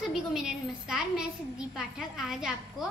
सभी को मेरा नमस्कार, मैं सिद्धि पाठक। आज आपको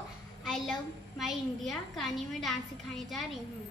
आई लव माई इंडिया कहानी में डांस सिखाने जा रही हूँ।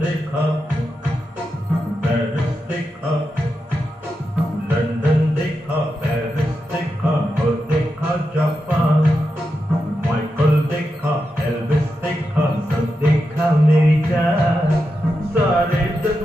देखा देखा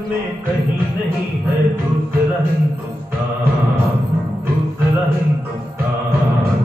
में कहीं नहीं है दूसरा हिंदुस्तान दूसरा हिंदुस्तान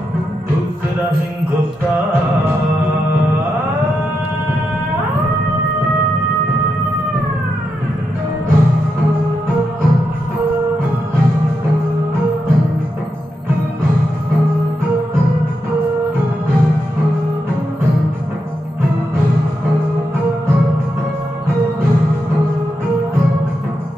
दूसरा हिंदुस्तान।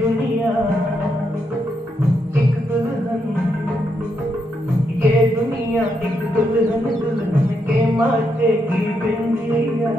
दुनिया। एक दुल्हन, ये दुनिया एक दुल्हन दुल्हन के माथे की बिंदिया।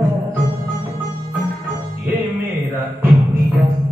ये मेरा इंडिया।